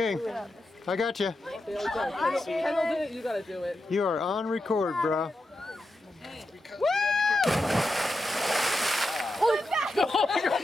Okay, I got you. You. You are on record, bro.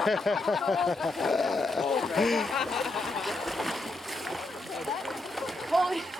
Holy.